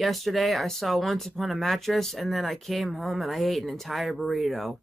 Yesterday, I saw Once Upon a Mattress, and then I came home and I ate an entire burrito.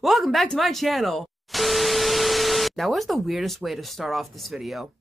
Welcome back to my channel! That was the weirdest way to start off this video.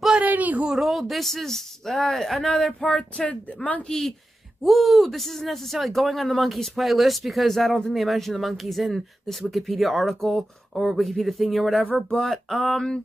But anywho, this is uh, another part to Monkee. Woo! This isn't necessarily going on the Monkees playlist because I don't think they mention the Monkees in this Wikipedia article or Wikipedia thingy or whatever. But um,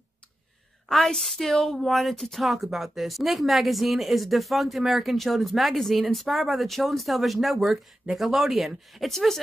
I still wanted to talk about this. Nick Magazine is a defunct American children's magazine inspired by the children's television network Nickelodeon. It's first.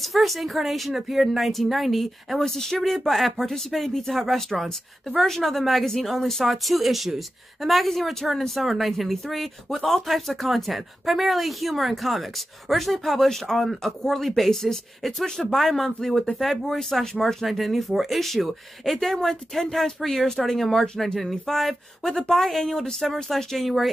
Its first incarnation appeared in 1990 and was distributed by at participating Pizza Hut restaurants. The version of the magazine only saw two issues. The magazine returned in summer 1993 with all types of content, primarily humor and comics. Originally published on a quarterly basis, it switched to bi-monthly with the February slash March 1994 issue. It then went to 10 times per year starting in March 1995 with a biannual December slash January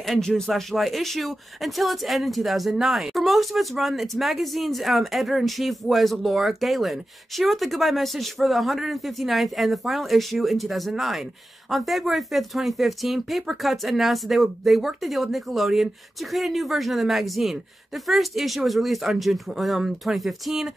and June slash July issue until its end in 2009. For most of its run, its magazine's um, editor-in-chief was Laura Galen. She wrote the goodbye message for the 159th and the final issue in 2009. On February 5th, 2015, Papercutz announced that they would they worked a deal with Nickelodeon to create a new version of the magazine. The first issue was released on June um, 2015,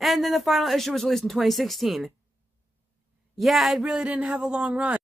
and then the final issue was released in 2016. Yeah, it really didn't have a long run.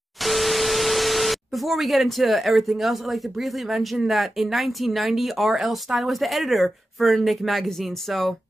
Before we get into everything else, I'd like to briefly mention that in 1990, R.L. Stine was the editor for Nick Magazine, so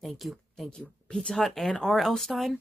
Thank you. Thank you. Pizza Hut and R.L. Stine?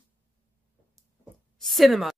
Cinema.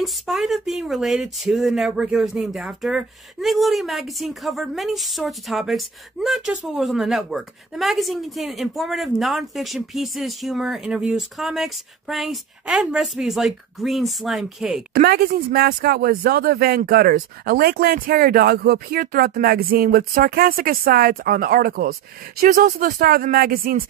In spite of being related to the network it was named after, Nickelodeon magazine covered many sorts of topics, not just what was on the network. The magazine contained informative non-fiction pieces, humor, interviews, comics, pranks, and recipes like green slime cake. The magazine's mascot was Zelda Van Gutters, a Lakeland Terrier dog who appeared throughout the magazine with sarcastic asides on the articles. She was also the star of the magazine's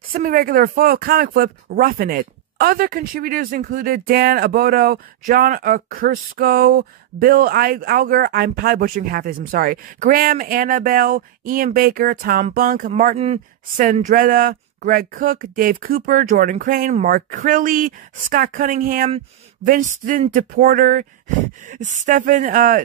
semi-regular photo comic flip, Roughing It. Other contributors included Dan Abbotto, John Okersko, Bill I- Alger, I'm probably butchering half of these, I'm sorry, Graham Annable, Ian Baker, Tom Bunk, Martin Cendreda, Greg Cook, Dave Cooper, Jordan Crane, Mark Crilley, Scott Cunningham, Vincent DePorter, Stefan uh,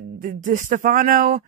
DeStefano,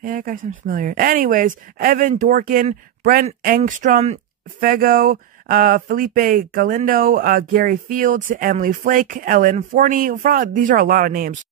yeah, that guy sounds familiar. Anyways, Evan Dorkin, Brent Engstrom, Fego, uh, Felipe Galindo, uh, Gary Fields, Emily Flake, Ellen Forney. These are a lot of names.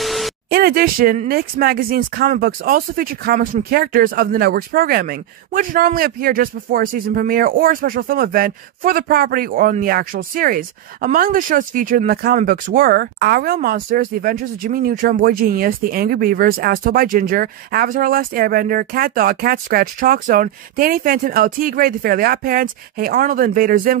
In addition, Nick's Magazine's comic books also feature comics from characters of the network's programming, which normally appear just before a season premiere or a special film event for the property or on the actual series. Among the shows featured in the comic books were Our Real Monsters, The Adventures of Jimmy Neutron, Boy Genius, The Angry Beavers, As Told by Ginger, Avatar Last Airbender, Cat Dog, Cat Scratch, Chalk Zone, Danny Phantom, El Tigre, The Fairly Odd Parents, Hey Arnold, Invader Zim,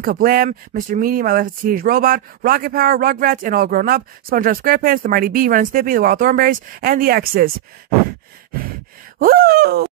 Kablam, Mr. Meaty, My a Teenage Robot, Rocket Power, Rugrats, and All Grown Up, SpongeBob SquarePants, The Mighty B, Ren and Stimpy, The Wild Thorn And the X's. Woo!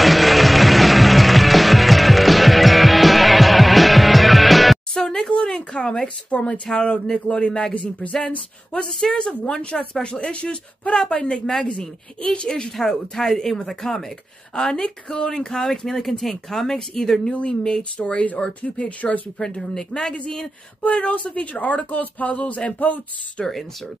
So Nickelodeon Comics, formerly titled Nickelodeon Magazine Presents, was a series of one-shot special issues put out by Nick Magazine. Each issue tied, tied in with a comic. Uh, Nickelodeon Comics mainly contained comics, either newly made stories or two-page shorts reprinted from Nick Magazine, but it also featured articles, puzzles, and poster inserts.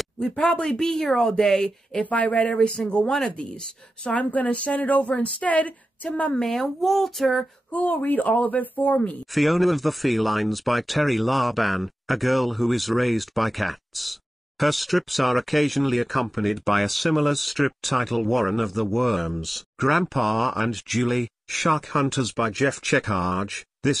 We'd probably be here all day if I read every single one of these. So I'm going to send it over instead to my man Walter, who will read all of it for me. Fiona of the Felines by Terry LaBan, a girl who is raised by cats. Her strips are occasionally accompanied by a similar strip title Warren of the Worms. Grandpa and Julie, Shark Hunters by Jef Czekaj, this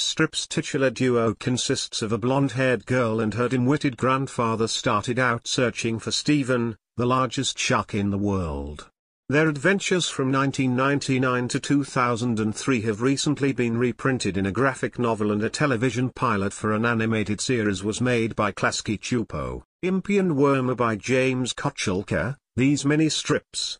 strip's titular duo consists of a blonde-haired girl and her dim-witted grandfather started out searching for Stephen, the largest shark in the world. Their adventures from 1999 to 2003 have recently been reprinted in a graphic novel and a television pilot for an animated series was made by Klasky Csupo. Impy and Wormer by James Kochalka, these mini strips,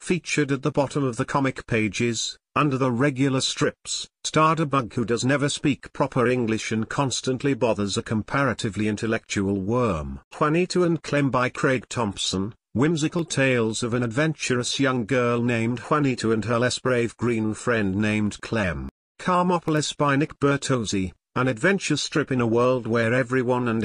featured at the bottom of the comic pages, under the regular strips, starred a bug who does never speak proper English and constantly bothers a comparatively intellectual worm. Juanito and Clem by Craig Thompson, whimsical tales of an adventurous young girl named Juanita and her less brave green friend named Clem. Carmopolis by Nick Bertozzi, an adventure strip in a world where everyone and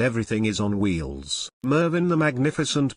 everything is on wheels. Mervyn the Magnificent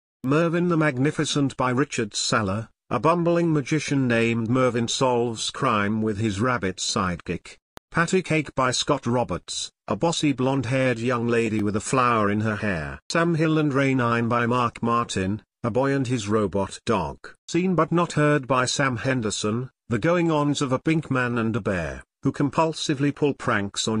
Mervyn the Magnificent by Richard Saller, a bumbling magician named Mervyn solves crime with his rabbit sidekick. Patty Cake by Scott Roberts, a bossy blonde-haired young lady with a flower in her hair. Sam Hill and 9 by Mark Martin, a boy and his robot dog. Seen but not heard by Sam Henderson, the going-ons of a pink man and a bear, who compulsively pull pranks on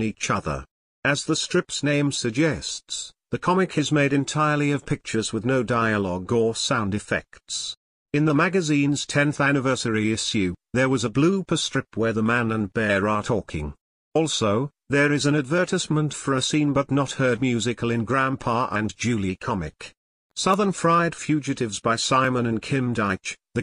each other. As the strip's name suggests, the comic is made entirely of pictures with no dialogue or sound effects. In the magazine's 10th anniversary issue, there was a blooper strip where the man and bear are talking. Also, there is an advertisement for a seen but not heard musical in Grandpa and Julie comic. Southern Fried Fugitives by Simon and Kim Deitch, the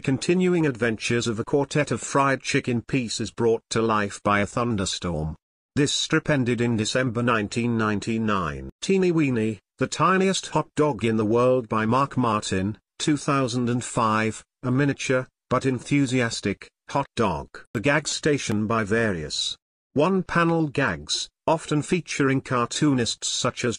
continuing adventures of a quartet of fried chicken pieces brought to life by a thunderstorm. This strip ended in December 1999. Teeny Weeny, The Tiniest Hot Dog in the World by Mark Martin, 2005, a miniature, but enthusiastic, hot dog. The Gag Station by Various. One-panel gags, often featuring cartoonists such as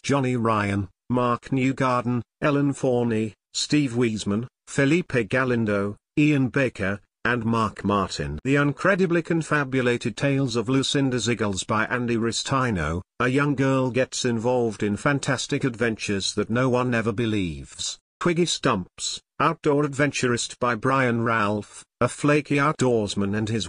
Johnny Ryan, Mark Newgarden, Ellen Forney, Steve Weissman, Felipe Galindo, Ian Baker, and Mark Martin. The Uncredibly Confabulated Tales of Lucinda Ziggles by Andy Ristaino, a young girl gets involved in fantastic adventures that no one ever believes. Twiggy Stumps, Outdoor Adventurist by Brian Ralph, a flaky outdoorsman and his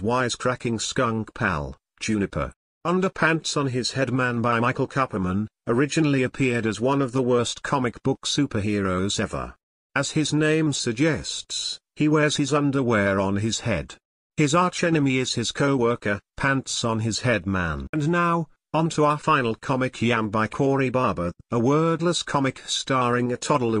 wisecracking skunk pal, Juniper. Underpants on His Head Man by Michael Kupperman, originally appeared as one of the worst comic book superheroes ever. As his name suggests, he wears his underwear on his head. His archenemy is his co-worker, Pants on His Head Man. And now, on to our final comic Yam by Corey Barba, a wordless comic starring a toddler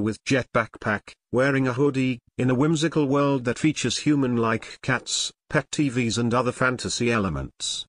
with jet backpack, wearing a hoodie, in a whimsical world that features human-like cats, pet TVs and other fantasy elements.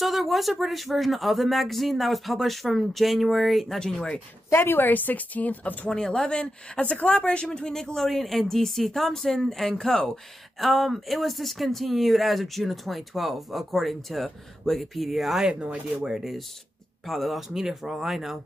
So there was a British version of the magazine that was published from January, not January, February 16th of 2011 as a collaboration between Nickelodeon and DC Thomson and Co. Um, it was discontinued as of June of 2012, according to Wikipedia. I have no idea where it is. Probably lost media for all I know.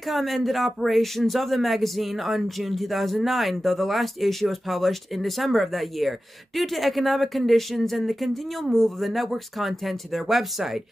Viacom ended operations of the magazine on June 2009, though the last issue was published in December of that year, due to economic conditions and the continual move of the network's content to their website.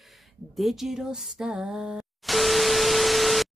Digital stuff.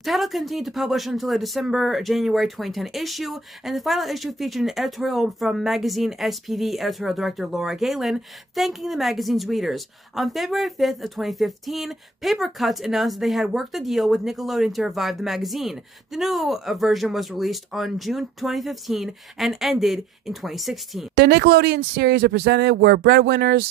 The title continued to publish until the December January 2010 issue, and the final issue featured an editorial from magazine SPV editorial director Laura Galen thanking the magazine's readers. On February 5th of 2015, Papercutz announced that they had worked a deal with Nickelodeon to revive the magazine. The new uh, version was released on June 2015 and ended in 2016. The Nickelodeon series represented were Breadwinners,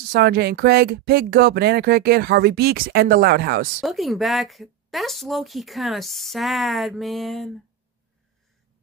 Sanjay and Craig, Pig Go, Banana Cricket, Harvey Beaks, and The Loud House. Looking back, that's low key kind of sad, man.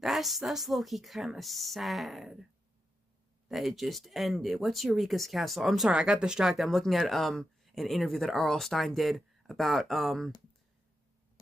That's that's low key kind of sad that it just ended. What's Eureka's Castle? I'm sorry, I got distracted. I'm looking at um an interview that R.L. Stine did about um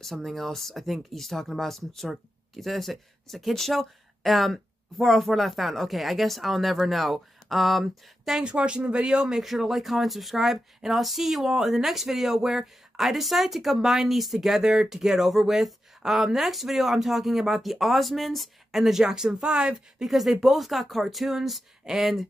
something else. I think he's talking about some sort. Of, is it, it's a kids show. Um, 404 left found. Okay, I guess I'll never know. Um, thanks for watching the video. Make sure to like, comment, subscribe, and I'll see you all in the next video where I decided to combine these together to get over with. Um, the next video, I'm talking about the Osmonds and the Jackson 5 because they both got cartoons and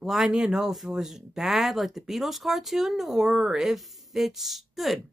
well, I need to know if it was bad like the Beatles cartoon or if it's good.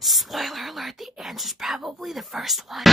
Spoiler alert, the answer's probably the first one.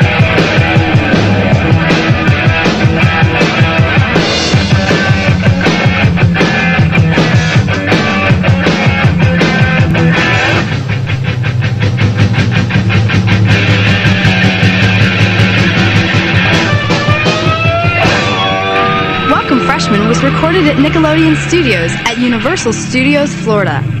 Recorded at Nickelodeon Studios at Universal Studios, Florida.